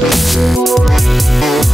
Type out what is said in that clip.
Oh, oh,